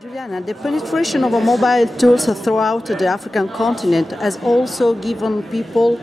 Juliana, the penetration of mobile tools throughout the African continent has also given people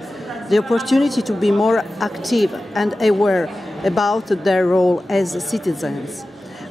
the opportunity to be more active and aware about their role as citizens.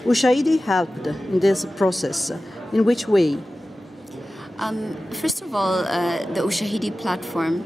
Ushahidi helped in this process. In which way? Um, first of all, uh, the Ushahidi platform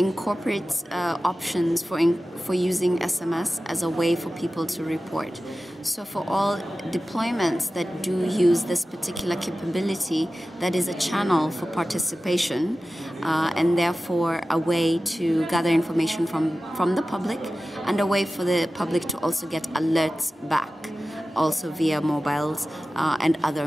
incorporates uh, options for, in, for using SMS as a way for people to report. So for all deployments that do use this particular capability, that is a channel for participation uh, and therefore a way to gather information from, from the public and a way for the public to also get alerts back also via mobiles uh, and other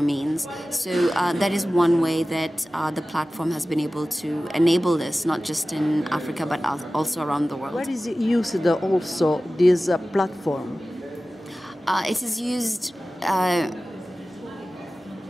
means. So uh, that is one way that uh, the platform has been able to enable this, not just in Africa but also around the world. Where is it used also, this uh, platform? Uh, it is used uh,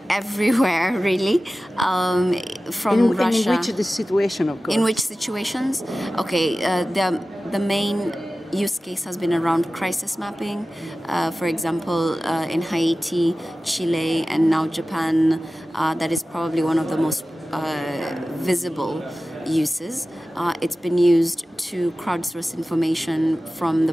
everywhere, really. Um, from in, Russia. In which the situation, of course. In which situations? Okay, the the main use case has been around crisis mapping. Uh, for example, uh, in Haiti, Chile, and now Japan, uh, that is probably one of the most uh, visible uses. Uh, it's been used to crowdsource information from the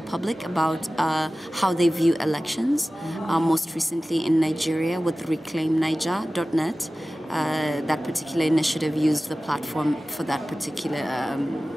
public about uh, how they view elections. most recently in Nigeria with reclaimnaija.net. that particular initiative used the platform for that particular um,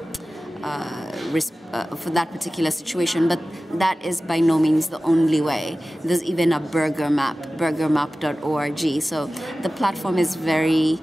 for that particular situation, but that is by no means the only way. There's even a burger map, burgermap.org. So the platform is very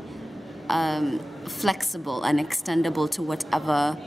um, flexible and extendable to whatever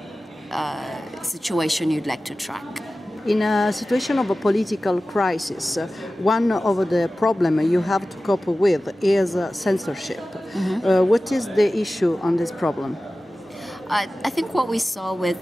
uh, situation you'd like to track. In a situation of a political crisis, uh, one of the problems you have to cope with is uh, censorship. Mm-hmm. Uh, what is the issue on this problem? Uh, I think what we saw with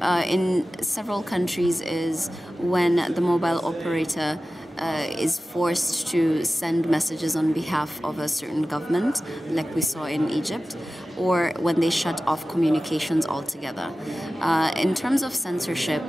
uh, in several countries is when the mobile operator uh, is forced to send messages on behalf of a certain government, like we saw in Egypt, or when they shut off communications altogether. Uh, in terms of censorship,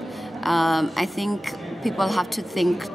um, I think people have to think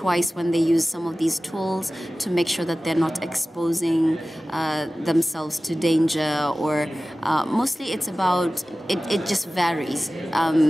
twice when they use some of these tools to make sure that they're not exposing uh, themselves to danger or uh, mostly it's about it, it just varies. Um,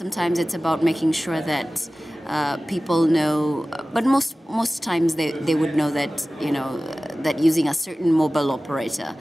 sometimes it's about making sure that uh, people know but most most times they, they would know that you know that using a certain mobile operator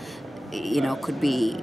you know could be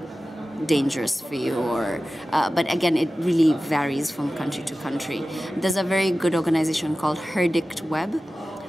dangerous for you or uh, but again it really varies from country to country. There's a very good organization called herdict web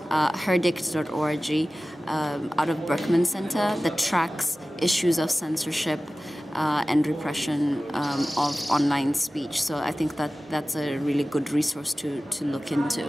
uh, herdict.org um, out of berkman center that tracks issues of censorship uh, and repression um, of online speech. So I think that that's a really good resource to, to look into.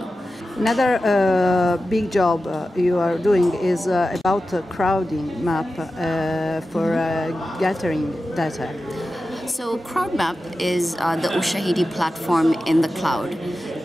Another uh, big job uh, you are doing is uh, about a crowding map uh, for uh, gathering data. So CrowdMap is uh, the Ushahidi platform in the cloud.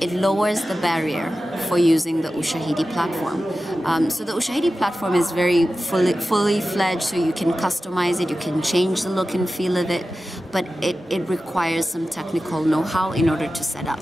It lowers the barrier for using the Ushahidi platform. Um, so the Ushahidi platform is very fully, fully fledged, so you can customize it, you can change the look and feel of it, but it, it requires some technical know-how in order to set up.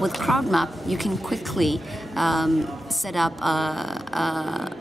With CrowdMap, you can quickly um, set up a, a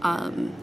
um,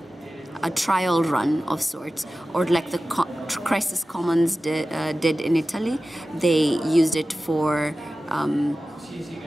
a trial run of sorts, or like the co- Crisis Commons did, uh, did, in Italy. They used it for um,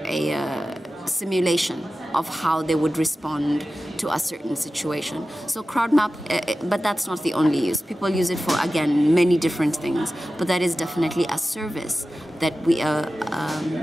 a uh, simulation of how they would respond to a certain situation. So CrowdMap, uh, uh, but that's not the only use. People use it for again many different things. But that is definitely a service that we uh, um,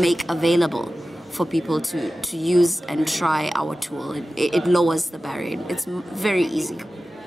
make available for people to, to use and try our tool. It, it lowers the barrier. It's very easy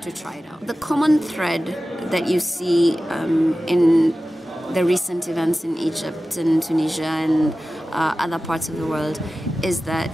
to try it out. The common thread that you see um, in the recent events in Egypt and Tunisia and uh, other parts of the world is that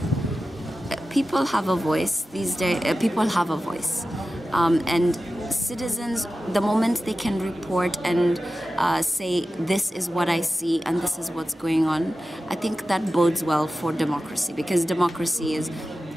people have a voice these days. Uh, people have a voice, um, and citizens, the moment they can report and uh, say, this is what I see and this is what's going on, I think that bodes well for democracy because democracy is.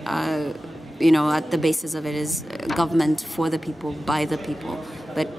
Uh, you know, at the basis of it is government for the people, by the people. But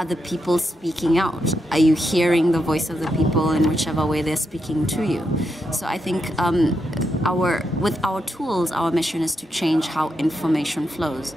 are the people speaking out? Are you hearing the voice of the people in whichever way they're speaking to you? So I think um, our with our tools, our mission is to change how information flows,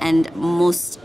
and most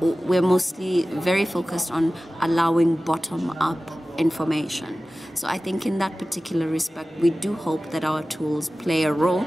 we're mostly very focused on allowing bottom up information. So I think in that particular respect, we do hope that our tools play a role,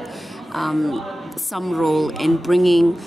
um, some role in bringing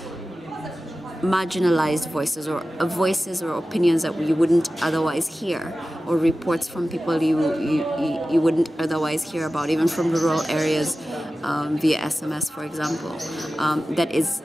marginalized voices or uh, voices or opinions that you wouldn't otherwise hear or reports from people you, you, you wouldn't otherwise hear about even from rural areas um, via sms for example um, that is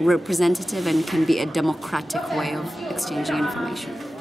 representative and can be a democratic way of exchanging information